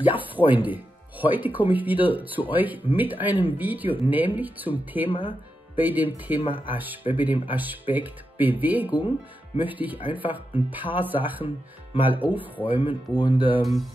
Ja, Freunde, heute komme ich wieder zu euch mit einem Video, nämlich zum Thema, bei dem Thema Asch, bei dem Aspekt Bewegung möchte ich einfach ein paar Sachen mal aufräumen und ähm,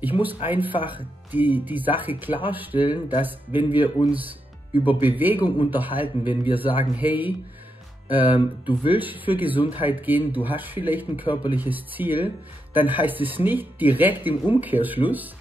ich muss einfach die, die Sache klarstellen, dass wenn wir uns über Bewegung unterhalten, wenn wir sagen, hey, ähm, du willst für Gesundheit gehen, du hast vielleicht ein körperliches Ziel, dann heißt es nicht direkt im Umkehrschluss,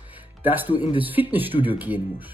dass du in das Fitnessstudio gehen musst.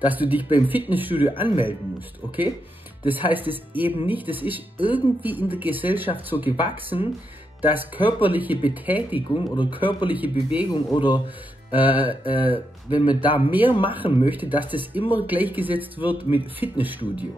Dass du dich beim Fitnessstudio anmelden musst, okay? Das heißt es eben nicht, es ist irgendwie in der Gesellschaft so gewachsen, dass körperliche Betätigung oder körperliche Bewegung oder äh, äh, wenn man da mehr machen möchte, dass das immer gleichgesetzt wird mit Fitnessstudio.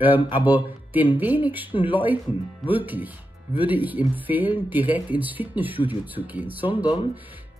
Ähm, aber den wenigsten Leuten wirklich würde ich empfehlen, direkt ins Fitnessstudio zu gehen, sondern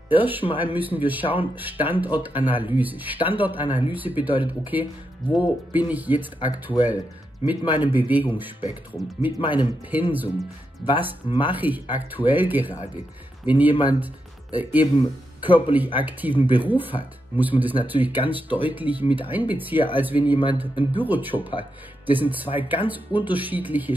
erstmal müssen wir schauen, Standortanalyse. Standortanalyse bedeutet, okay, wo bin ich jetzt aktuell mit meinem Bewegungsspektrum, mit meinem Pensum? Was mache ich aktuell gerade? Wenn jemand äh, eben körperlich aktiven Beruf hat, muss man das natürlich ganz deutlich mit einbeziehen, als wenn jemand einen Bürojob hat. Das sind zwei ganz unterschiedliche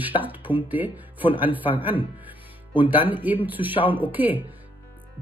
Startpunkte von Anfang an. Und dann eben zu schauen, okay,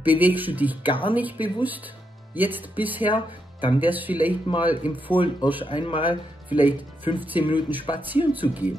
bewegst du dich gar nicht bewusst jetzt bisher, dann wäre es vielleicht mal empfohlen, erst einmal vielleicht 15 Minuten spazieren zu gehen.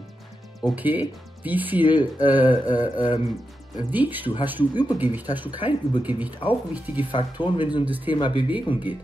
Okay, wie viel äh, äh, ähm, wiegst du? Hast du Übergewicht? Hast du kein Übergewicht? Auch wichtige Faktoren, wenn es um das Thema Bewegung geht.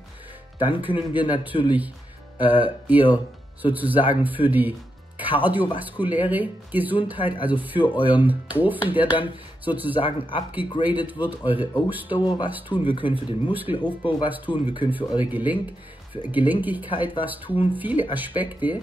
Dann können wir natürlich äh, eher sozusagen für die kardiovaskuläre Gesundheit, also für euren Ofen, der dann sozusagen abgegradet wird, eure Ausdauer was tun. Wir können für den Muskelaufbau was tun, wir können für eure Gelenk, für Gelenkigkeit was tun, viele Aspekte.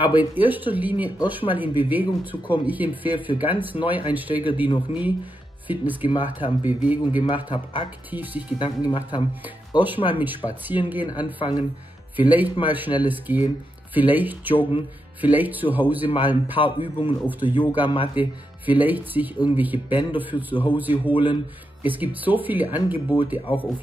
Aber in erster Linie erstmal in Bewegung zu kommen. Ich empfehle für ganz Neueinsteiger, die noch nie Fitness gemacht haben, Bewegung gemacht haben, aktiv sich Gedanken gemacht haben, erstmal mit Spazierengehen anfangen, vielleicht mal schnelles Gehen, vielleicht joggen, vielleicht zu Hause mal ein paar Übungen auf der Yogamatte, vielleicht sich irgendwelche Bänder für zu Hause holen. Es gibt so viele Angebote auch auf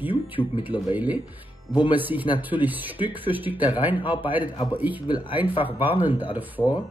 YouTube mittlerweile, wo man sich natürlich Stück für Stück da reinarbeitet, aber ich will einfach warnen davor,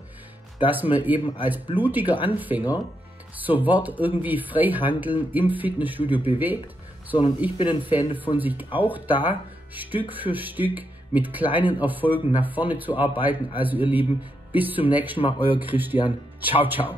dass man eben als blutiger Anfänger sofort irgendwie frei handeln im Fitnessstudio bewegt, sondern ich bin ein Fan davon, sich auch da Stück für Stück mit kleinen Erfolgen nach vorne zu arbeiten. Also ihr Lieben, bis zum nächsten Mal, euer Christian. Ciao, ciao.